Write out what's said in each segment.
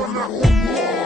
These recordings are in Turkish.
from the hood.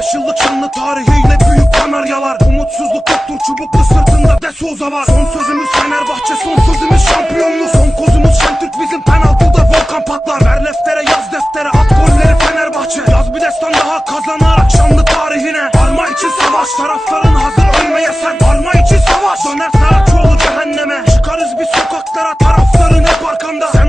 15 yıllık şanlı tarihiyle büyük kanaryalar. Umutsuzluk yoktur çubuklu sırtında de Souza var. Son sözümüz Fenerbahçe son sözümüz şampiyonlu Son kozumuz Şentürk bizim penaltıda volkan patlar. Ver leftere yaz deftere at golleri Fenerbahçe. Yaz bir destan daha kazanarak şanlı tarihine. Arma için savaş tarafların hazır ölmeye sen. Arma için savaş döner Saraçoğlu cehenneme. Çıkarız bir sokaklara tarafların hep arkanda. Sen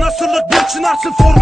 asırlık bir çınarsın forma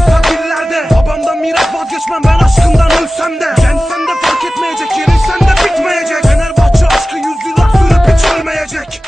bu sevdam takdirlerde Babamdan miras vazgeçmem ben aşkından ölsem de. Yensen de fark etmeyecek yenilsen de bitmeyecek. Fenerbahçe aşkı yüzyıllar sürüp hiç ölmeyecek.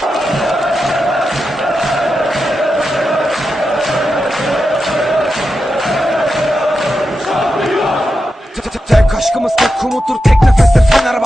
Tek aşkımız tek umuttur tek nefestir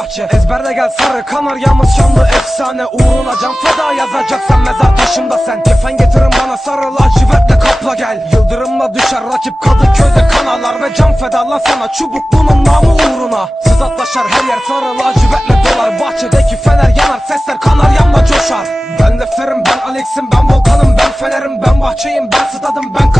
Fenerbahçe. Ezberle gel sarı kanaryamız şanlı efsane. Uğruna can feda yazacaksan mezar taşımda sen. Kefen getirin bana sarı lacivertle kapla gel. Yıldırımla düşer rakip Kadıköy'de kanalar Ve can feda lan sana çubuklunun namı uğruna. Sızatlaşar her yer sarı lacivertle dolar. Bahçedeki fener yanar sesler kanaryamla coşar. Ben defterim ben Alex'im ben Volkan'ım ben Fener'im ben Bahçeyim ben Stadım ben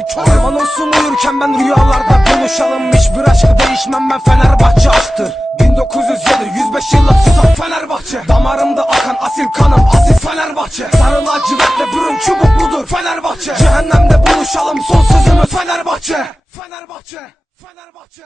Kadıköy'üm Kadıköy Arman olsun uyurken ben rüyalarda buluşalım. Hiçbir aşkı değişmem ben Fenerbahçe aşktır 1907 105 yıllık susam Fenerbahçe. Damarımda akan asil kanım asil Fenerbahçe. Sarı lacivertle bürün çubukludur Fenerbahçe. Cehennemde buluşalım son sözümüz Fenerbahçe. Fenerbahçe Fenerbahçe.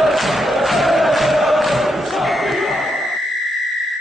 Lay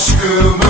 bu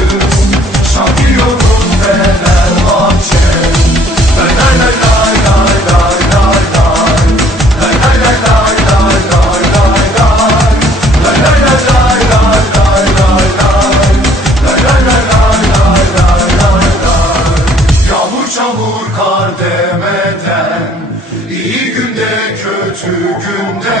çamur kar demeden İyi günde kötü günde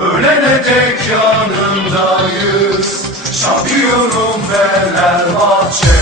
Ölene dek yanındayız Şampiyonum Fenerbahçe